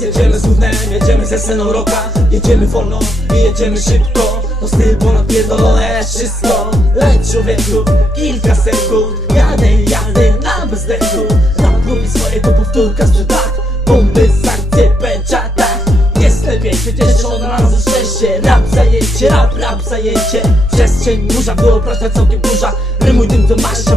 Jedziemy z gównem, jedziemy ze sceną rocka Jedziemy wolno i jedziemy szybko. To styl ponad pierdolone wszystko. Leć człowieku, kilka sekund. Jadę, jadę na bezdechu. Rap robi swoje, to powtórka sprzed lat. Bomby, sankcje, pęcza, tak. Jest lepiej, przecież od razu szczęście. Rap zajęcie, rap, rap zajęcie. Przestrzeń burza, wyobraźnia całkiem duża Rymuj tym co masz, a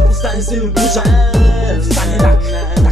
powstanie stylu burza. Wstanie tak, tak,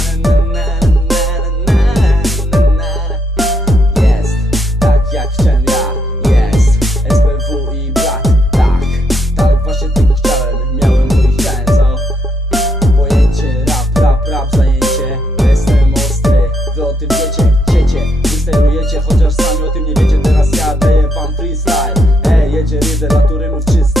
chociaż sami o tym nie wiecie Teraz ja daję wam freestyle. Ej, jedzie ryder, a tu rymów 300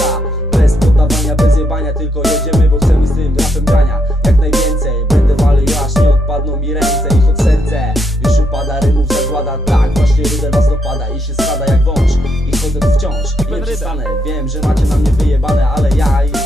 Bez poddawania, bez jebania Tylko jedziemy, bo chcemy z tym rapem grania. Jak najwięcej, będę walił aż nie odpadną mi ręce I choć serce. Już upada, rymów zagłada Tak, właśnie ryder was dopada i się spada jak wąż. I chodzę tu wciąż, nie przestanę. Wiem, że macie na mnie wyjebane, ale ja i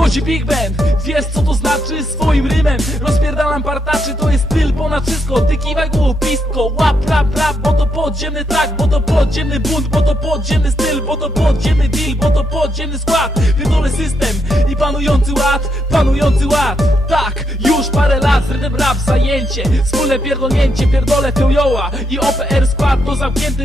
Wchodzi Big Band, wiesz co to znaczy? Swoim rymem Rozpierdalam partaczy, to jest styl ponad wszystko. Ty kiwaj głupistko, łap rap rap Bo to podziemny track, bo to podziemny bunt Bo to podziemny styl, bo to podziemny deal Bo to podziemny skład, pierdolę system I panujący ład, panujący ład. Tak, już parę lat z rydem rap zajęcie Wspólne pierdolnięcie, pierdolę fiojoła I OPR skład to zamknięty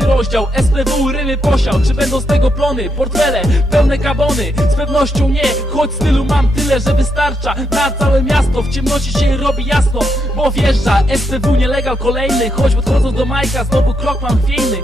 rozdział. SPW rymy posiał, czy będą z tego plony? Portfele, pełne kabony, z pewnością nie Choć stylu mam tyle, że wystarcza. Na całe miasto, w ciemności się robi jasno Bo wjeżdża. SPW nielegal kolejny Choć podchodząc do Majka, znowu krok mam chwiejny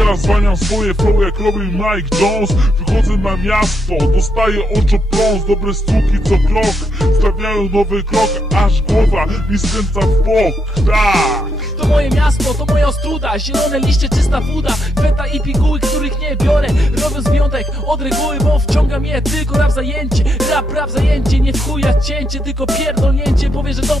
Nieraz zwalniam swoje flow jak robi Mike Jones. Wychodzę na miasto, dostaję oczopląs Dobre sztuki co krok, stawiają nowy krok Aż głowa mi skręca w bok, tak. To moje miasto, to moja ostruda. Zielone liście, czysta woda. Feta i piguły, których nie biorę. Robię zwiątek od reguły, bo wciąga mnie tylko rap zajęcie. Rap, rap zajęcie, nie w chuja cięcie Tylko pierdolnięcie, powie, że to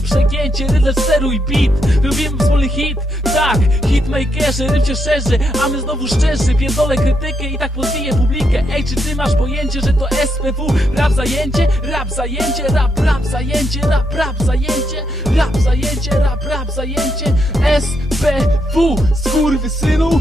przegięcie Rydler steruj beat, lubimy wspólny hit. Tak, hitmakerze, rym się szerzy A my znowu szczerzy, pierdolę krytykę I tak podbiję publikę. Ej, czy ty masz pojęcie, że to SPW Rap zajęcie, rap zajęcie? Rap, rap zajęcie, rap, rap zajęcie? Rap zajęcie, rap, rap zajęcie? SPW, skurwysynu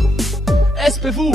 SPW,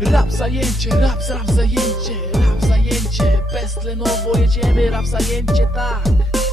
rap zajęcie, rap, rap zajęcie Rap zajęcie, beztlenowo jedziemy Rap zajęcie, tak